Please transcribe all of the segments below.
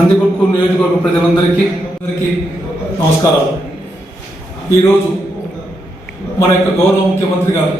నందికొట్కు నియోజకవర్గ ప్రజలందరికీ అందరికీ నమస్కారాలు. ఈరోజు మన యొక్క గౌరవ ముఖ్యమంత్రి గారు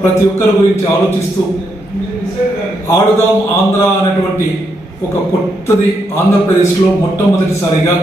ప్రతి ఒక్కరి గురించి ఆలోచిస్తూ ఆడుదాం ఆంధ్ర అనేటువంటి ఒక కొత్తది ఆంధ్రప్రదేశ్లో మొట్టమొదటిసారిగా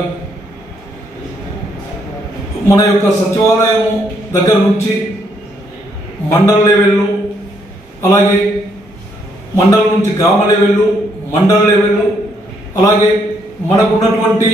మన యొక్క సచివాలయం దగ్గర నుంచి మండల లెవెల్లో అలాగే మండలం నుంచి గ్రామ లెవెల్లో మండల లెవెల్లో అలాగే మనకున్నటువంటి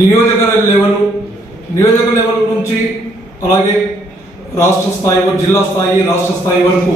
నియోజకవర్గ లెవెల్ నియోజక లెవెల్ నుంచి అలాగే రాష్ట్ర స్థాయి వరకు జిల్లా స్థాయి రాష్ట్ర స్థాయి వరకు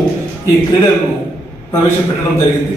ఈ క్రీడలను ప్రవేశపెట్టడం జరిగింది.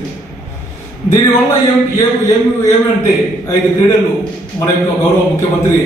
దీనివల్ల ఏం ఏం- ఏమి ఏమంటే ఐదు క్రీడలు మన యొక్క గౌరవ ముఖ్యమంత్రి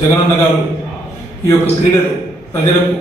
జగనన్న గారు ఈ యొక్క క్రీడలు ప్రజలకు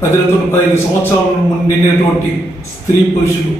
ప్రజలతో పదిహేను సంవత్సరాల నిండినటువంటి స్త్రీ పురుషులు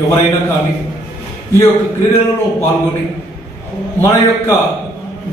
ఎవరైనా కానీ ఈ యొక్క క్రీడలలో పాల్గొని మన యొక్క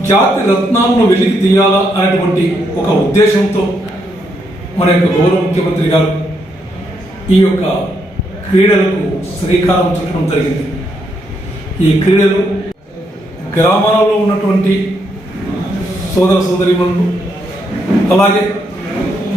జాతి రత్నాలను వెలికి తీయాలా అనేటువంటి ఒక ఉద్దేశంతో మన యొక్క గౌరవ ముఖ్యమంత్రి గారు ఈ యొక్క క్రీడలకు శ్రీకారం చుట్టడం జరిగింది. ఈ క్రీడలు గ్రామాలలో ఉన్నటువంటి సోదర సోదరిమణులు అలాగే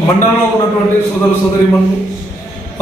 మండలంలో ఉన్నటువంటి సోదర సోదరిమణులు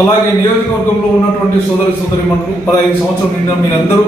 అలాగే నియోజకవర్గంలో ఉన్నటువంటి సోదరి సోదరిమణులు పదహైదు సంవత్సరం నిండా మీరందరూ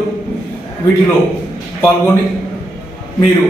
వీటిలో పాల్గొని మీరు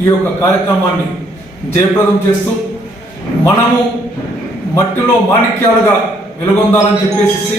ఈ యొక్క కార్యక్రమాన్ని జయప్రదం చేస్తూ మనము మట్టిలో మాణిక్యాలుగా వెలుగొందాలని చెప్పేసి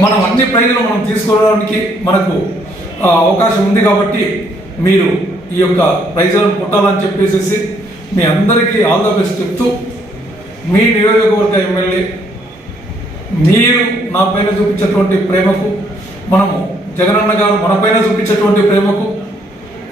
మనం అన్ని ప్రైజులు మనం తీసుకోవడానికి మనకు అవకాశం ఉంది కాబట్టి మీరు ఈ యొక్క ప్రైజులను కొట్టాలని చెప్పేసి మీ అందరికీ ఆల్ ద బెస్ట్ చెప్తూ మీ నియోజకవర్గ ఎమ్మెల్యే మీరు నా పైన చూపించేటువంటి ప్రేమకు మనము జగనన్న గారు మన పైన చూపించేటువంటి ప్రేమకు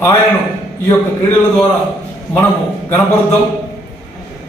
ఆయనను ఈ యొక్క క్రీడల ద్వారా మనము గణపరుద్దాం.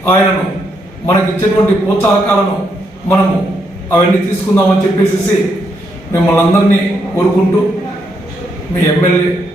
ఆయనను మనకి ఇచ్చేటువంటి ప్రోత్సాహకాలను మనము అవన్నీ తీసుకుందామని చెప్పేసి మిమ్మల్ని అందరినీ కోరుకుంటూ మీ ఎమ్మెల్యే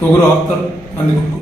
తొగురు ఆఫ్తర్ నందికొట్టు.